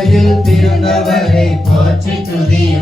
உலகில் பிறந்தவரை போற்றி துதியும்.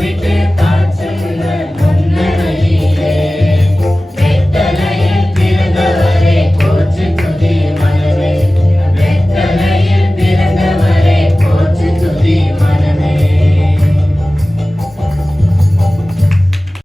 we can't.